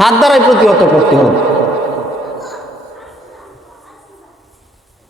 হাত দ্বারাই প্রতিহত করতে হবে।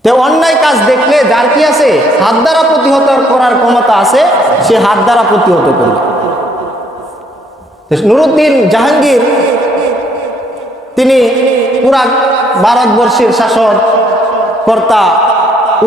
তো অন্যায় কাজ দেখলে যার কি আছে, হাত দ্বারা প্রতিহত করার ক্ষমতা আছে, সে হাত দ্বারা প্রতিহত করবে। নুরুদ্দিন জাহাঙ্গীর, তিনি পুরা ভারতবর্ষের শাসক কর্তা,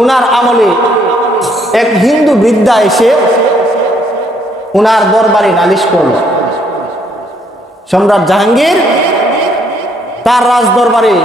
উনার আমলে এক হিন্দু বৃদ্ধা এসে উনার দরবারে নালিশ করল সম্রাট জাহাঙ্গীর তার রাজ দরবারে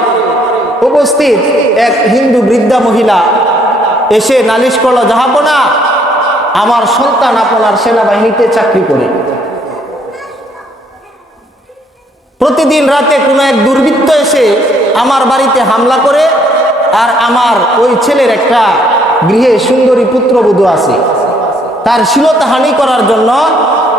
উপস্থিত এক হিন্দু বৃদ্ধা মহিলা এসে নালিশ করল, জাহাপনা, আমার সন্তান আপনার সেনাবাহিনীতে চাকরি করে। প্রতিদিন রাতে কোনো এক দুর্বৃত্ত এসে আমার বাড়িতে হামলা করে আর আমার ওই ছেলের একটা গৃহে সুন্দরী পুত্রবধূ আছে। তার শিলতাহানি করার জন্য,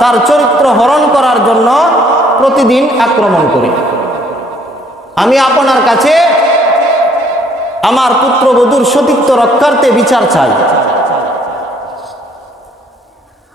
তার চরিত্র হরণ করার জন্য প্রতিদিন আক্রমণ করে। আমি আপনার কাছে আমার পুত্রবধূর সতীত্ব রক্ষার্থে বিচার চাই।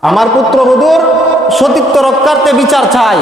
আমার পুত্রবধূর সতীত্ব রক্ষার্থে বিচার চাই।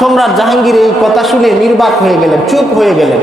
সম্রাট জাহাঙ্গীর এই কথা শুনে নির্বাক হয়ে গেলেন, চুপ হয়ে গেলেন।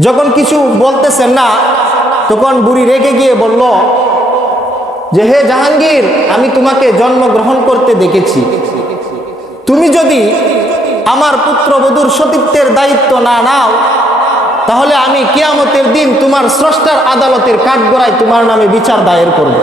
যখন কিছু বলতেছেন না, তখন বুড়ি রেগে গিয়ে বলল, যে হে জাহাঙ্গীর, আমি তোমাকে জন্মগ্রহণ করতে দেখেছি। তুমি যদি আমার পুত্রবধূর সতীত্বের দায়িত্ব না নাও, তাহলে আমি কেয়ামতের দিন তোমার স্রষ্টার আদালতের কাঠগড়ায় তোমার নামে বিচার দায়ের করব।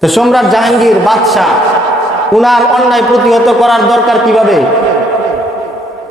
তো সম্রাট জাহাঙ্গীর বাদশাহ, উনার অন্যায় প্রতিহত করার দরকার কীভাবে?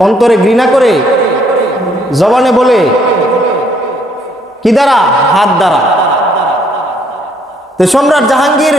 অন্তরে ঘৃণা করে, জবানে বলে, কি দ্বারা? হাত দ্বারা। তো সম্রাট জাহাঙ্গীর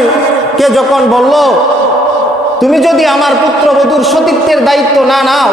কে যখন বলল, তুমি যদি আমার পুত্রবধূর সতীত্বের দায়িত্ব না নাও,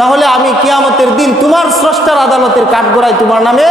তাহলে আমি কিয়ামতের দিন তোমার স্রষ্টার আদালতের কাঠগড়ায় তোমার নামে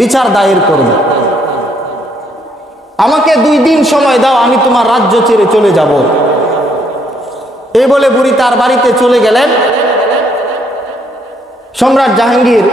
বিচার দায়ের করব। আমাকে দুই দিন সময় দাও, আমি তোমার রাজ্য ছেড়ে চলে যাব। এই বলে বুড়ি তার বাড়িতে চলে গেলেন। সম্রাট জাহাঙ্গীর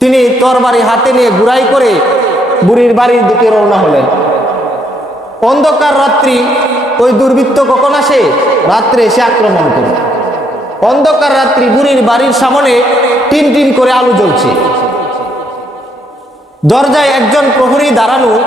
তিনি তরবারি হাতে নিয়ে ঘুরাই করে বুড়ির বাড়ির দিকে রওনা হলেন। অন্ধকার রাত্রি, ওই দুর্বৃত্ত কখন আসে? রাত্রে এসে আক্রমণ করে। অন্ধকার রাত্রি, বুড়ির বাড়ির সামনে টিন টিন করে আলু জ্বলছে। দরজায় একজন প্রহরী দাঁড়ানো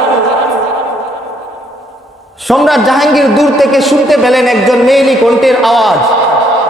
সম্রাট জাহাঙ্গীর দূর থেকে শুনতে পেলেন একজন মেয়েলি কণ্ঠের আওয়াজ।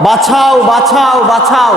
বাছাও বাছাও বাছাও।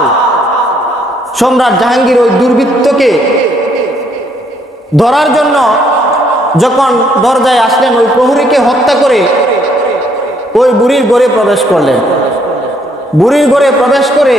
সম্রাট জাহাঙ্গীর ওই দুর্বৃত্তকে ধরার জন্য যখন দরজায় আসলেন, ওই প্রহরীকে হত্যা করে ওই বুড়ির ঘরে প্রবেশ করলেন। বুড়ির ঘরে প্রবেশ করে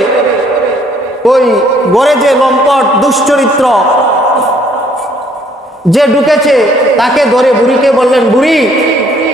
ওই ঘরে যে লম্পট, দুশ্চরিত্র যে ঢুকেছে, তাকে ধরে বুড়িকে বললেন, বুড়ি,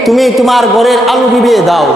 তুমি তোমার ঘরের আলু নিভিয়ে দাও।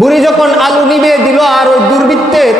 বুড়ি যখন আলু নিভিয়ে দিল আর ওই দুর্বৃত্তের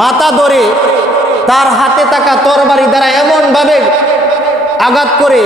মাথা ধরে তার হাতে থাকা তরবারি দ্বারা এমনভাবে আঘাত করে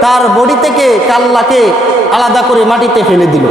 তার বডি থেকে কাল্লাকে আলাদা করে মাটিতে ফেলে দিল।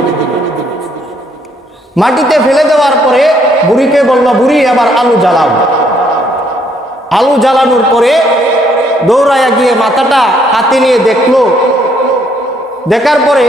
মাটিতে ফেলে দেওয়ার পরে বুড়িকে বলল, বুড়ি আবার আলু জ্বালাও। আলু জ্বালানোর পরে দৌড়াইয়া গিয়ে মাথাটা হাতে নিয়ে দেখল। দেখার পরে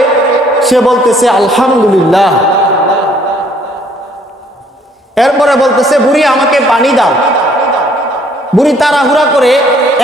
সে বলতেছে, আলহামদুলিল্লাহ। এরপরে বলতেছে, বুড়ি, আমাকে পানি দাও। বুড়ি তাড়াহুড়া করে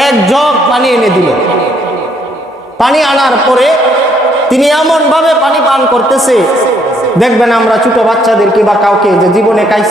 এক জগ পানি এনে দিল। পানি আনার পরে তিনি এমন ভাবে পানি পান করতেছে, দেখবেন আমরা ছোট বাচ্চাদেরকে বা কাউকে যে জীবনে খাইস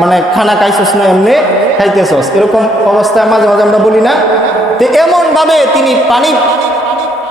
মানে খানা খাইছস না, এমনি খাইতেছস, এরকম অবস্থায় মাঝে মাঝে আমরা বলি না। তো এমন ভাবে তিনি পানি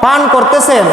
পান করতেছেন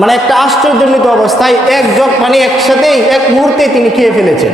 মানে একটা আশ্চর্যজনিত অবস্থায় এক জগ পানি একসাথেই এক মুহূর্তে তিনি খেয়ে ফেলেছেন।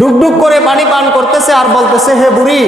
ডুকডুক করে পানি পান করতেছে আর বলতেছে, হে বুড়ি,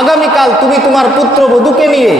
আগামীকাল তুমি তোমার পুত্র বধূকে নিয়ে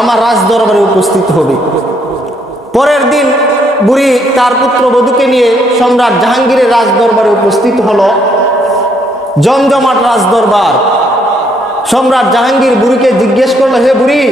আমার রাজ দরবারে উপস্থিত হবে। পরের দিন বুড়ি তার পুত্র বধূকে নিয়ে সম্রাট জাহাঙ্গীরের রাজ দরবারে উপস্থিত হলো। জমজমাট রাজ দরবার সম্রাট জাহাঙ্গীর বুড়িকে জিজ্ঞেস করল, হে বুড়ি,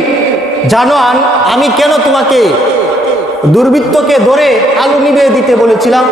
জানো আমি কেন তোমাকে দুর্বৃত্তকে ধরে আলু নিভিয়ে দিতে বলেছিলাম?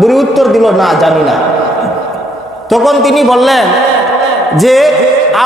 বুড়ি উত্তর দিল, না, জানি না। তখন তিনি বললেন যে,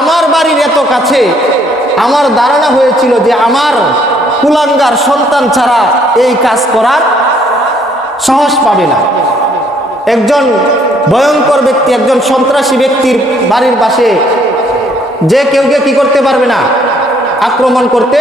আমার বাড়ির এত কাছে আমার ধারণা হয়েছিল যে আমার কুলাঙ্গার সন্তান ছাড়া এই কাজ করার সাহস পাবে না। একজন ভয়ঙ্কর ব্যক্তি, একজন সন্ত্রাসী ব্যক্তির বাড়ির পাশে যে কেউকে কি করতে পারবে না, আক্রমণ করতে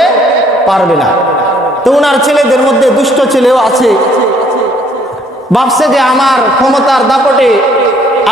পারবে না। তো ওনার ছেলেদের মধ্যে দুষ্ট ছেলেও আছে। ভাবছে যে আমার ক্ষমতার দাপটে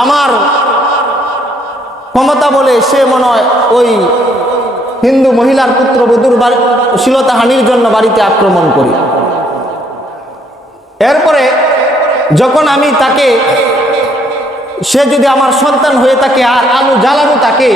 আমার ক্ষমতা বলে সে মনে হয় ওই হিন্দু মহিলার পুত্রবধূর বাড়ি শ্লীলতাহানির জন্য বাড়িতে আক্রমণ করি। এরপরে যখন আমি তাকে, সে যদি আমার সন্তান হয়ে থাকে আর আলু জ্বালানো তাকে,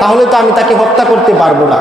তাহলে তো আমি তাকে হত্যা করতে পারব না।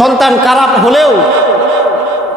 সন্তান খারাপ হলেও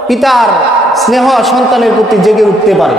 পিতার স্নেহ সন্তানের প্রতি জেগে উঠতে পারে।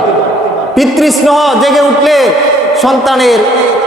পিতৃস্নেহ জেগে উঠলে সন্তানের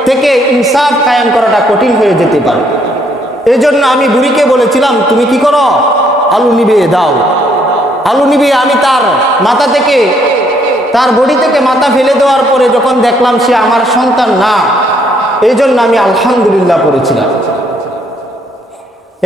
থেকে ইনসাফ কায়েম করাটা কঠিন হয়ে যেতে পারে। এই জন্য আমি বুড়িকে বলেছিলাম, তুমি কি করো? আলু নিবে, দাও। আলু নিবে, আমি তার মাথা থেকে, তার বডি থেকে মাথা ফেলে দেওয়ার পরে যখন দেখলাম সে আমার সন্তান না এই জন্য আমি আলহামদুলিল্লাহ করেছিলাম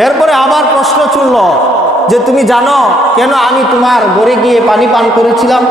এরপরে আবার প্রশ্ন চলল যে, তুমি জানো কেন আমি তোমার গড়ে গিয়ে পানি পান করেছিলাম?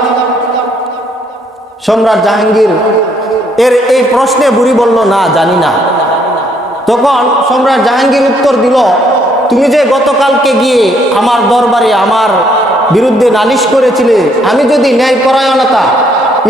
সম্রাট জাহাঙ্গীর এর এই প্রশ্নে বুড়ি বলল, না, জানি না। তখন সম্রাট জাহাঙ্গীর উত্তর দিল, তুমি যে গতকালকে গিয়ে আমার দরবারে আমার বিরুদ্ধে নালিশ করেছিলে, আমি যদি ন্যায় পরায়ণতা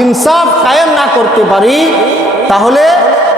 ইনসাফ কায়েম না করতে পারি, তাহলে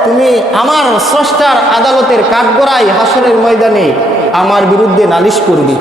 তুমি আমার স্রষ্টার আদালতের কাঠগড়াই হাসনের ময়দানে আমার বিরুদ্ধে নালিশ করবি।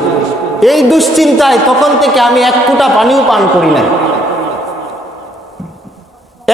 এই দুশ্চিন্তায় তখন থেকে আমি এক ফুটা পানিও পান করি নাই।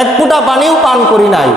এক ফুটা পানিও পান করি নাই।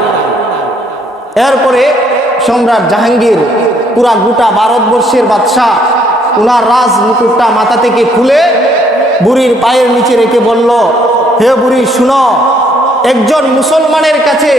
এরপরে সম্রাট জাহাঙ্গীর পুরা গোটা ভারতবর্ষের বাদশাহ উনার রাজ মুকুটটা মাথা থেকে খুলে বুড়ির পায়ের নিচে রেখে বলল, হে বুড়ি, শুনো, একজন মুসলমানের কাছে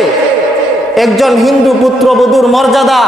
একজন হিন্দু পুত্রবধূর মর্যাদা।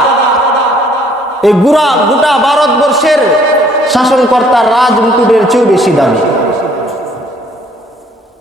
এই গুড়া গোটা ভারতবর্ষের শাসনকর্তার রাজ মুকুটের চেয়েও বেশি দামি।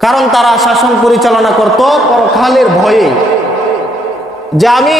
কারণ তারা শাসন পরিচালনা করত পরখালের ভয়ে। যে আমি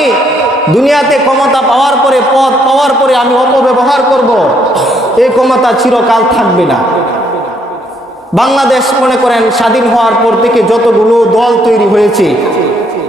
দুনিয়াতে ক্ষমতা পাওয়ার পরে পদ পাওয়ার পরে আমি অপব্যবহার করব, এই ক্ষমতা চিরকাল থাকবে না। বাংলাদেশ মনে করেন স্বাধীন হওয়ার পর থেকে যতগুলো দল তৈরি হয়েছে,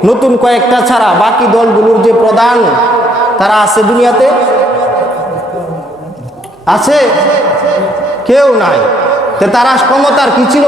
নতুন কয়েকটা ছাড়া বাকি দলগুলোর যে প্রধান, তারা আছে দুনিয়াতে? আছে? কেউ নাই। তারা ক্ষমতার কি ছিল?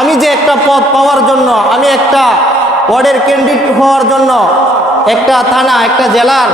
আমি যে একটা পদ পাওয়ার জন্য, আমি একটা ওয়ার্ডের ক্যান্ডিডেট হওয়ার জন্য একটা থানা, একটা জেলার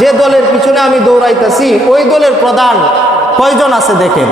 যে দলের পিছনে আমি দৌড়াইতেছি, ওই দলের প্রধান কয়জন আছে দেখেন?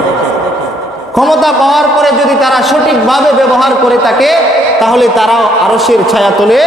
ক্ষমতা পাওয়ার পরে যদি তারা সঠিকভাবে ব্যবহার করে থাকে, তাহলে তারাও আরসের ছায়া তোলে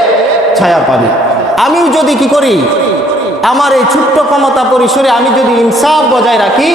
ছায়া পাবে। আমিও যদি কি করি, আমার এই ছোট্ট ক্ষমতা পরিসরে আমি যদি ইনসাফ বজায় রাখি,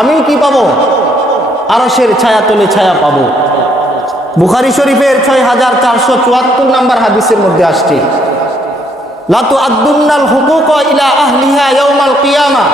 আমিও কি পাবো? আরসের ছায়া তোলে ছায়া পাবো। বুখারি শরীফের ছয় হাজার চারশো চুয়াত্তর নাম্বার হাদিসের মধ্যে আসছে, লাতু আব্দুন্নাল হুকুক ইলা আহলিহা ইয়াউমাল কিয়ামা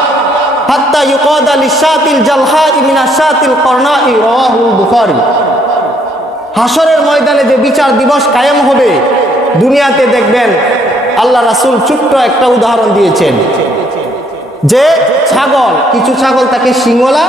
হাত্তা ইউকাদা লিশাতিল জালহা মিনা শাতিল করনাই রাওয়াহুল বুখারী। হাসরের ময়দানে যে বিচার দিবস কায়েম হবে, দুনিয়াতে দেখবেন আল্লাহ রাসূল ছোট্ট একটা উদাহরণ দিয়েছেন, যে ছাগল, কিছু ছাগল তাকে শিংওয়ালা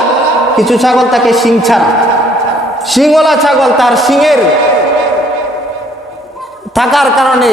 কিছু ছাগল তাকে শিং ছাড়া। শিংওয়ালা ছাগল তার শিংয়ের থাকার কারণে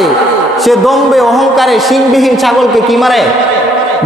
সে দম্বে অহংকারে শিংবিহীন ছাগলকে কি মারে?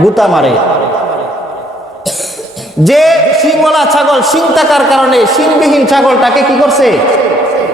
গুতা মারে। যে শিংওয়ালা ছাগল শিং থাকার কারণে শিংবিহীন ছাগলটাকে কি করছে?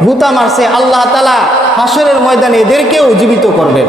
গুতা মারছে। আল্লাহ তালা হাসরের ময়দানে এদেরকেও জীবিত করবেন।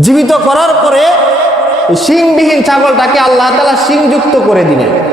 জীবিত করার পরে শিংবিহীন ছাগলটাকে আল্লাহ তালা শিংযুক্ত করে দিলেন।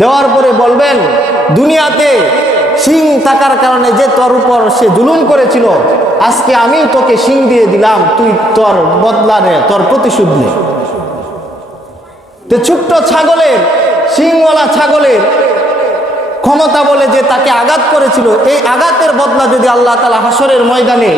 দেওয়ার পরে বলবেন, দুনিয়াতে শিং থাকার কারণে যে তোর উপর সে জুলুম করেছিল, আজকে আমি তোকে শিং দিয়ে দিলাম, তুই তোর বদলা নে, তোর প্রতিশোধ নে। তো ছোট্ট ছাগলের, শিংওয়ালা ছাগলের ক্ষমতা বলে যে তাকে আঘাত করেছিল, এই আঘাতের বদলা যদি আল্লাহ তালা হাসরের ময়দানে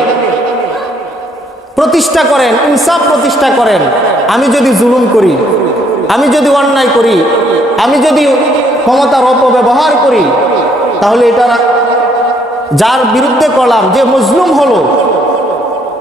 প্রতিষ্ঠা করেন, ইনসাফ প্রতিষ্ঠা করেন, আমি যদি জুলুম করি, আমি যদি অন্যায় করি, আমি যদি ক্ষমতার অপব্যবহার করি, তাহলে এটা যার বিরুদ্ধে করলাম যে মজলুম হলো,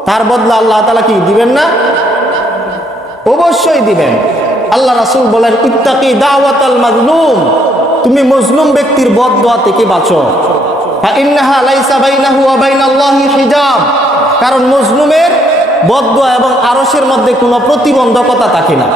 তার বদলা আল্লাহ তালা কি, দিবেন না? অবশ্যই দিবেন। আল্লাহ রাসুল বলেন, ইত্তাকি দাওয়াত আল মাজলুম তুমি মজলুম ব্যক্তির বদ দোয়া থেকে বাঁচো। কারণ মজলুমের বদয়া এবং আরসের মধ্যে কোনো প্রতিবন্ধকতা থাকে না।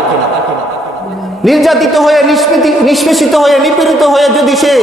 নির্যাতিত হয়ে, নিষ্পৃতি, নিষ্পেষিত হয়ে, নিপীড়িত হয়ে যদি সে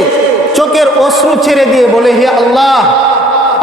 চোখের অশ্রু ছেড়ে দিয়ে বলে, হে আল্লাহ,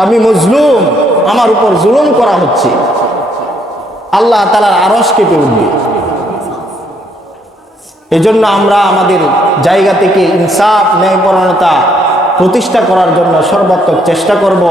আমি মজলুম, আমার উপর জুলুম করা হচ্ছে। আল্লাহ তালার আরস কেঁপে উঠবে। এজন্য আমরা আমাদের জায়গা থেকে ইনসাফ ন্যায়পরণতা প্রতিষ্ঠা করার জন্য সর্বাত্মক চেষ্টা করব।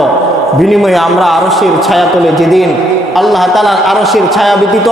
বিনিময়ে আমরা আরসের ছায়া তোলে যেদিন আল্লাহ তালার আরসের ছায়া ব্যতীত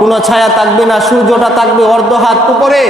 কোনো ছায়া থাকবে না, সূর্যটা থাকবে অর্ধ হাত উপরে,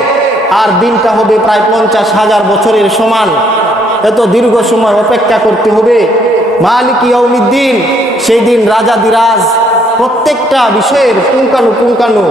আর দিনটা হবে প্রায় পঞ্চাশ হাজার বছরের সমান। এত দীর্ঘ সময় অপেক্ষা করতে হবে। মালিক ইয়ৌমিদ্দিন সেই দিন রাজা দিরাজ প্রত্যেকটা বিষয়ের পুঙ্কানু পুঙ্কানু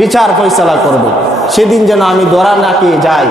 বিচার ফয়সালা করবে। সেদিন যেন আমি দরা না খেয়ে যাই,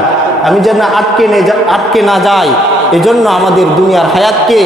আমি যেন আটকে নে আটকে না যাই, এজন্য আমাদের দুনিয়ার হায়াতকে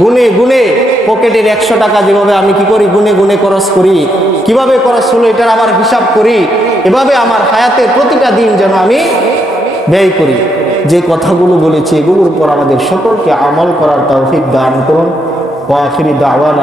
গুনে গুনে পকেটের একশো টাকা যেভাবে আমি কি করি? গুনে গুনে খরচ করি। কীভাবে খরচ হলো? এটার আমার হিসাব করি। এভাবে আমার হায়াতের প্রতিটা দিন যেন আমি ব্যয় করি। যে কথাগুলো বলেছি, এগুলোর উপর আমাদের সকলকে আমল করার তৌফিক দান করুন। দাওয়ান